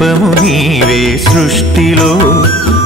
శిల్పము నీవే సృష్టిలో.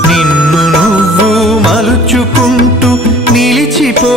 నిన్ను నువ్వు మలుచుకుంటూ నిలిచిపో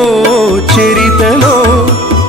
చరితలో.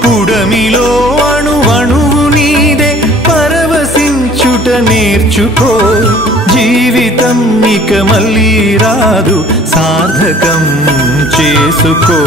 పుడమిలో అణువణువు నీదే పరవశించుట నేర్చుకో. జీవితం ఇక మళ్ళీ రాదు సార్థకం చేసుకో.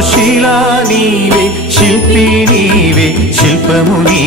శిలా నీవే శిల్పి నీవే శిల్పము నీ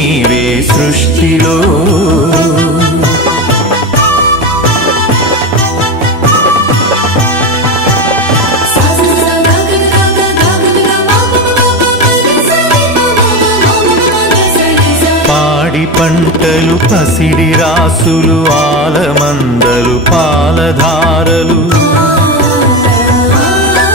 రాసులు ఆలమందలు పాలధారలు.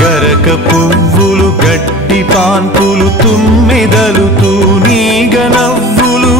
గరక పువ్వులు గడ్డి పాన్పులు తుమ్మెదలు తూనీగ నవ్వులు.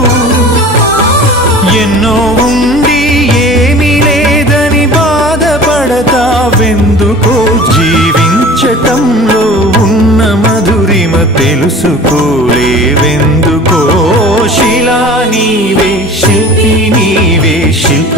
ఎన్నో ఉండి ఏమీ లేదని బాధపడతా వెందుకో జీవించటంలో ఉన్న మధురిమ తెలుసుకో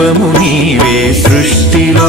సర్వము నీవే సృష్టిలో.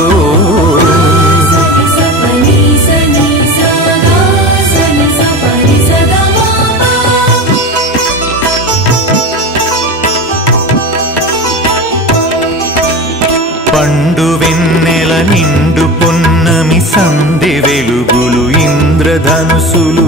పండు వెన్నెల నిండు పొన్నమి సంధి వెలుగులు ఇంద్రధనుసులు.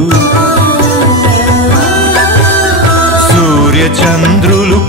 సూర్య చంద్రులు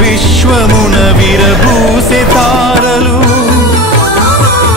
విష విశ్వమున విరబూసె తారలు.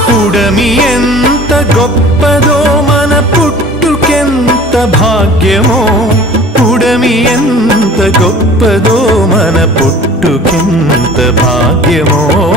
పుడమి ఎంత గొప్పదో మన పుట్టుకెంత భాగ్యమో. పుడమి ఎంత గొప్పదో మన పుట్టుకెంత భాగ్యమో.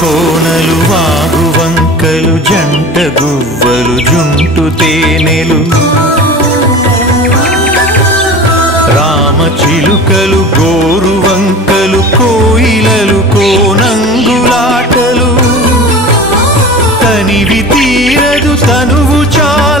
కోనలు వాగు వంకలు జంట గువ్వలు జుంటు తేనెలు. రామ చిలుకలు గోరు వంకలు కోయిలలు కోనంగులాటలు. తనివి తీరదు తనువు చా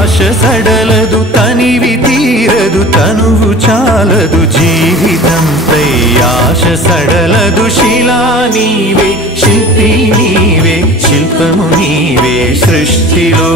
ఆశ సడలదు తనివి తీరదు తనువు చాలదు జీవితంపై ఆశ సడలదు. శిలా నీవే శిల్పి నీవే శిల్పము నీవే సృష్టిలో.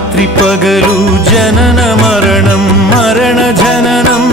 రాత్రి పగలు జనన మరణం మరణ జననం.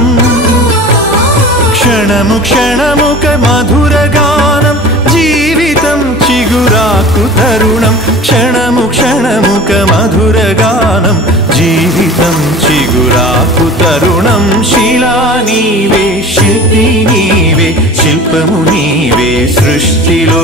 క్షణము క్షణముక మధుర గానం జీవితం చిగురాకు తరుణం. క్షణము క్షణముక మధుర గానం జీవితం చిగురాకు తరుణం. శిలా నీవే శిల్పి నీవే శిల్పము నీవే సృష్టిలో.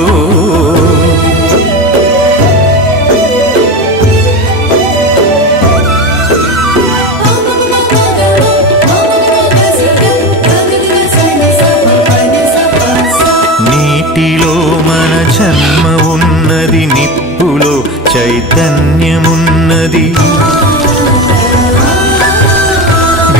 చైతన్యమున్నది.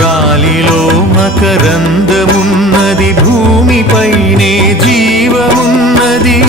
గాలిలో మకరందమున్నది. భూమిపైనే జీవమున్నది.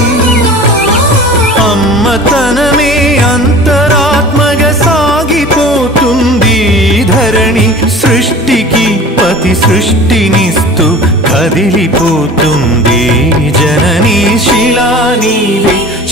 అమ్మ తనమే అంతరాత్మగ సాగిపోతుంది. ధరణి సృష్టికి పతి సృష్టినిస్తూ కదిలిపోతుంది. జననీ శిలా నీవే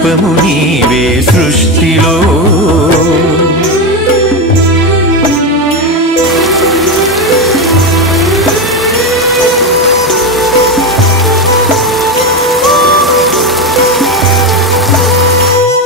శిల్పము నీవే సృష్టిలో.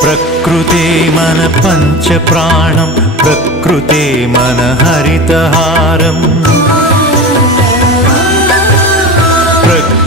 ప్రకృతే మన పంచ ప్రాణం ప్రకృతే మన హరితహారం.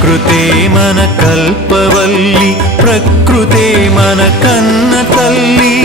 ప్రకృతే మన కల్పవల్లి ప్రకృతే మన కన్న తల్లి.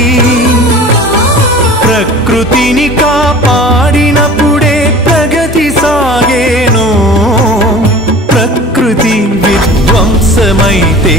ప్రకృతిని కాపాడినప్పుడే ప్రగతి సాగేను. ప్రకృతి విధ్వంసమైతే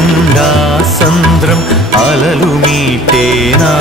గుండా సంద్రం అలలు మీటేనా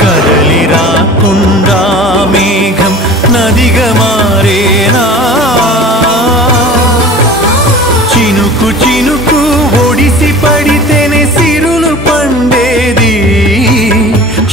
కదలి రాకుండా మేఘం నదిగా మారేనా చినుకు చినుకు ఒడిసి పడితేనే సిరులు పండేది.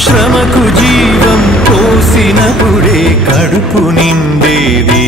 శ్రమకు జీవం పోసినప్పుడే కడుపు నిండేది.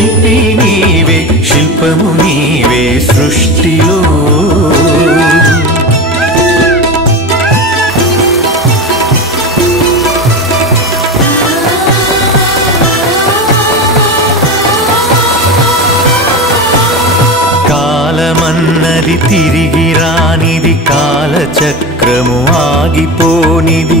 కాలమన్నది తిరిగి రానిది కాలచక్రము ఆగిపోనిది.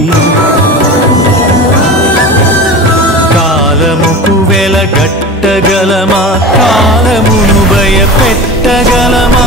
కాలముకు వెలగట్టగలమా కాలమును భయపెట్టగలమా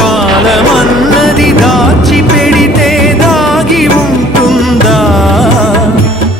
కాలమన్నది దాచి పెడితే దాగి ఉంటుందా?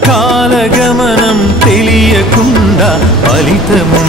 కాలగమనం తెలియకుండా ఫలితము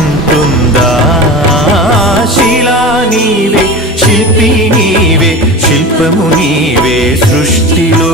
శిల్పము నీవే సృష్టిలో.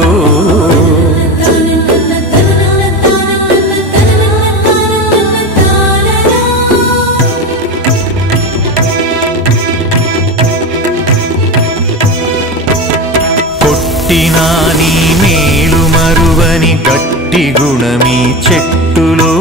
కొట్టినా నీ మేలు మరువని గట్టి గుణమీ చెట్టులో.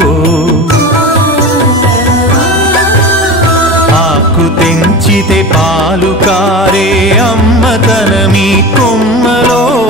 ఆకు తెంచితే పాలు కొమ్మలో.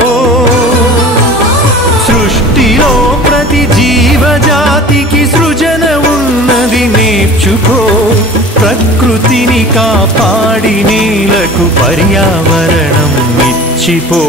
సృష్టిలో ప్రతి జీవజాతికి సృజన ఉన్నది నేర్చుకో. ప్రకృతిని కాపాడి నీలకు పర్యావరణం ఇచ్చిపో.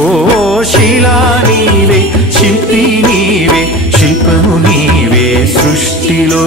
శిలా నీవే శిల్పి నీవే శిల్పము నీవే సృష్టిలో.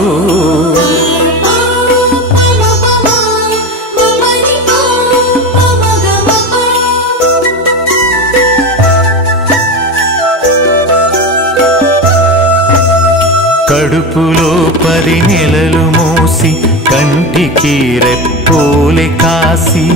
కడుపులో పది నెలలు మోసి కంటికి రెప్పోలే కాసి.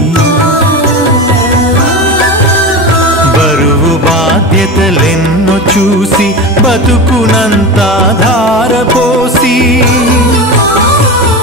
బరువు బాధ్యతలెన్నో చూసి బతుకునంత ధారపోసి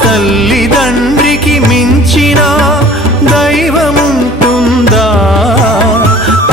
తల్లిదండ్రికి మించిన దైవముంటుందా?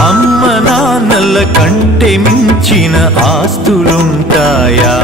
అమ్మ నాన్నల కంటే మించిన ఆస్తులుంటాయా?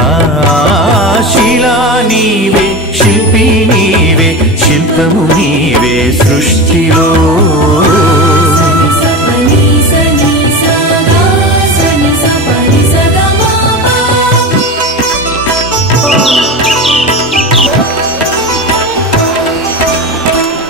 నీవే సృష్టిలో.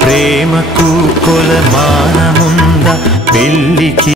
ప్రేమకు కొలమానముంద పెళ్ళికి